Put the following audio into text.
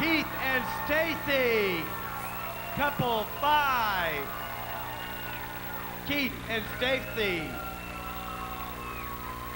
Keith and Stacy. Couple five. Keith and Stacy.